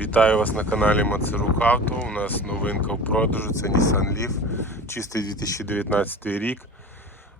Вітаю вас на каналі Мацерук Авто. У нас новинка в продажу. Це Nissan Leaf. Чистий 2019 рік.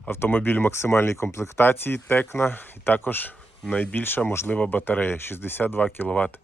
Автомобіль максимальній комплектації Текна і також найбільша можлива батарея 62 кВт.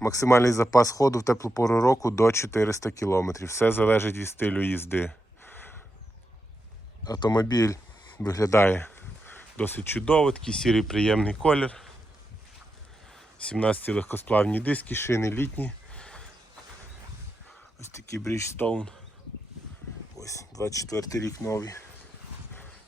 Максимальний запас ходу в теплу пору року до 400 км. Все залежить від стилю їзди. Автомобіль виглядає досить чудово, такий сірий приємний колір. 17 легкосплавні диски, шини літні. Ось такий Bridgestone. Ось 24 рік новий.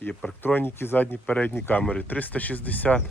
Є парктроніки задні, передні камери 360.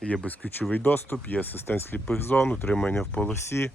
Є безключовий доступ, є асистент сліпих зон, утримання в полосі,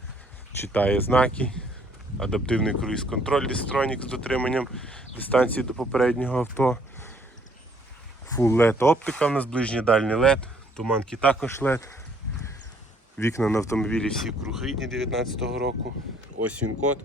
читає знаки, адаптивний круїз-контроль Distronic з дотриманням дистанції до попереднього авто. Full LED оптика у нас ближній дальній LED, туманки також LED. Вікна на автомобілі всі круг рідні 19-го року. Ось він код.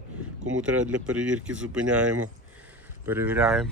Кому треба для перевірки, зупиняємо, перевіряємо.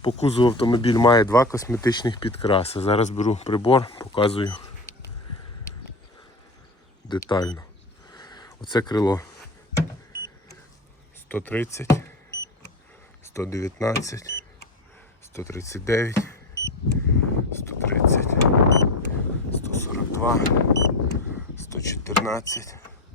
По кузову автомобіль має два косметичних підкраси. Зараз беру прибор, показую детально. Оце крило 130, 119. 139, 130, 142, 114,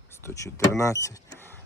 114,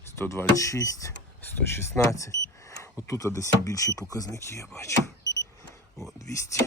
126, 116. Отут десь і більші показники я бачу. О, 200.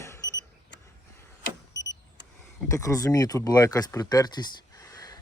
Ну, Так розумію, тут була якась притертість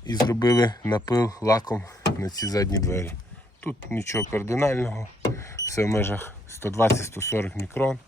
і зробили напил лаком на ці задні двері. Тут нічого кардинального, все в межах 120-140 мікрон.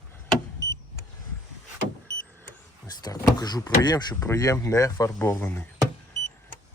Ось так покажу проєм, що проєм не фарбований.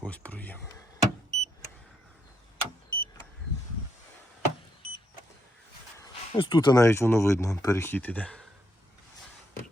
Ось проєм. Ось тут навіть воно видно, перехід іде.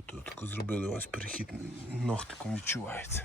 Тут тако зробили ось перехід ногтиком відчувається.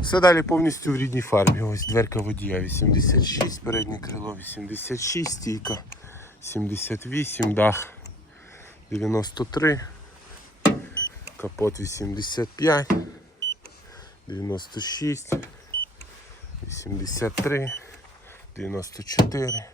Все далі повністю в рідній фарбі. Ось дверка водія 86, переднє крило 86, стійка 78, дах 93. Капот 85, 96, 83, 94,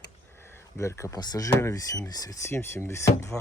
дверка пасажира 87, 72,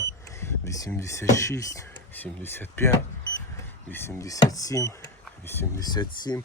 86, 75, 87, 87,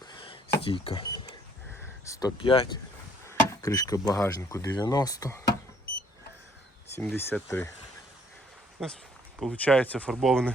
стійка 105, кришка багажнику 90, 73. У нас виходить фарбоване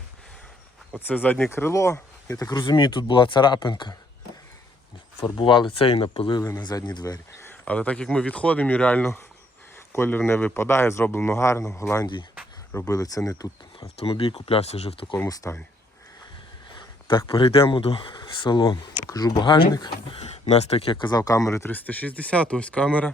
Оце заднє крило. Я так розумію, тут була царапинка. Фарбували це і напилили на задні двері. Але так як ми відходимо і реально колір не випадає, зроблено гарно, в Голландії робили це не тут. Автомобіль куплявся вже в такому стані. Так, перейдемо до салону. Покажу багажник. У нас, так як казав, камери 360, ось камера.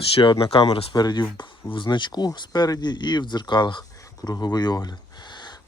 Ще одна камера спереді в значку спереді і в дзеркалах круговий огляд.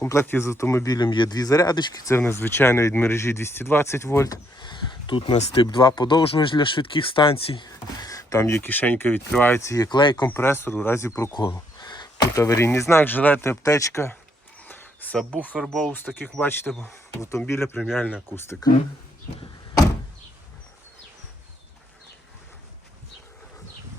В комплекті з автомобілем є дві зарядочки. Це в нас звичайно від мережі 220 вольт. Тут у нас тип 2 подовжувач для швидких станцій. Там є кишенька, відкривається, є клей, компресор у разі проколу. Тут аварійний знак, жилети, аптечка, сабвуфер боус, таких бачите, бо в автомобіля преміальна акустика.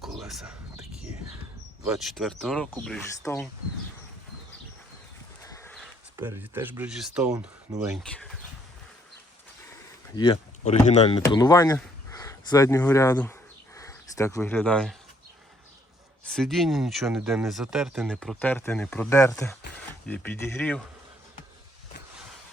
Колеса такі 24 року, Bridgestone. Спереді теж Bridgestone новенькі. Є оригінальне тонування заднього ряду. Ось так виглядає. Сидіння, нічого ніде не затерте, не протерте, не продерте. Є підігрів.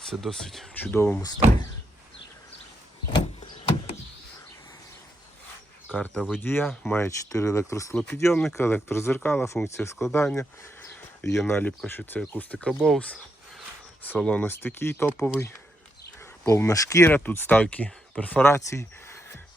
Все досить в чудовому стані. Карта водія, має 4 електросклопідйомника, електрозеркала, функція складання. Є наліпка, що це акустика Bose. Салон ось такий топовий. Повна шкіра, тут ставки перфорацій,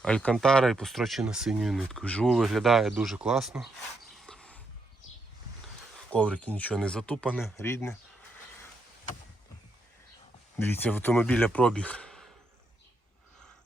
алькантара і построчена синьою ниткою. Живу виглядає дуже класно. Коврики нічого не затупане, рідне. Дивіться, в автомобіля пробіг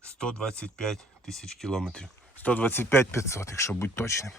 125 тисяч кілометрів. 125 500, якщо бути точним.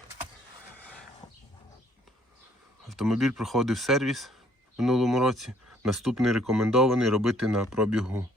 Автомобіль проходив сервіс в минулому році. Наступний рекомендований робити на пробігу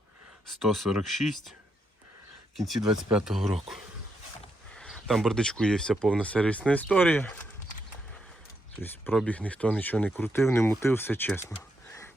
146 в кінці 25-го року. Там бардачку є вся повна сервісна історія. Тобто пробіг ніхто нічого не крутив, не мутив, все чесно.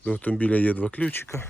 До автомобіля є два ключика.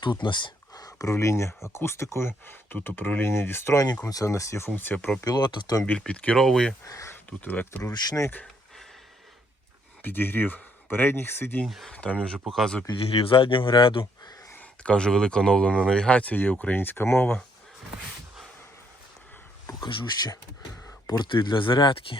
Тут у нас управління акустикою, тут управління дістроніком, це у нас є функція ProPilot, автомобіль підкеровує, тут електроручник, підігрів передніх сидінь, там я вже показував підігрів заднього ряду. Така вже велика оновлена навігація, є українська мова. Покажу ще порти для зарядки.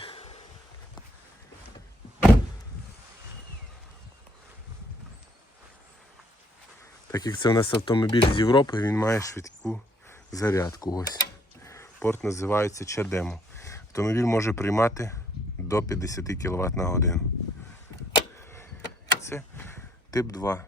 Так як це у нас автомобіль з Європи, він має швидку зарядку. Ось. Порт називається Чадемо. Автомобіль може приймати до 50 кВт на годину. Це тип 2.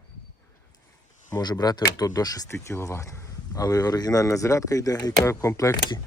Може брати авто до 6 кВт. Але оригінальна зарядка йде, яка в комплекті.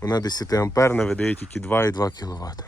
Вона 10 амперна, видає тільки 2,2 кВт.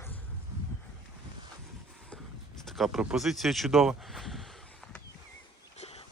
Така пропозиція чудова.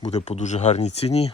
Буде по дуже гарній ціні.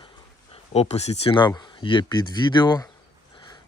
Опис і ціна є під відео.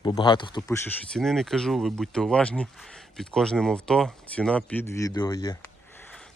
Бо багато хто пише, що ціни не кажу, ви будьте уважні. Під кожним авто ціна під відео є.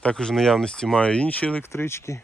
Також в наявності маю інші електрички.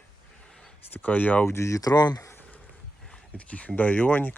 Ось така є Audi e-tron. І такий Hyundai Ioniq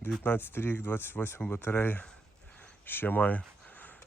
19 рік, 28 батарея. Ще маю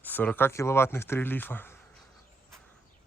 40 кВт 3 ліфа.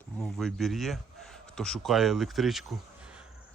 Тому вибір є. Хто шукає електричку,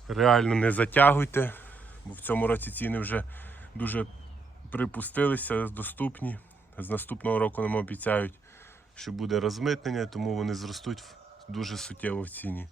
реально не затягуйте, бо в цьому році ціни вже дуже припустилися, доступні. З наступного року нам обіцяють, що буде розмитнення, тому вони зростуть дуже суттєво в ціні.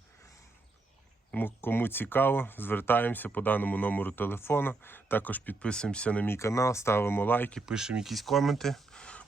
Кому цікаво, звертаємося по даному номеру телефону. Також підписуємося на мій канал, ставимо лайки, пишемо якісь коменти.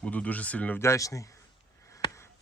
Буду дуже сильно вдячний.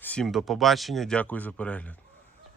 Всім до побачення, дякую за перегляд.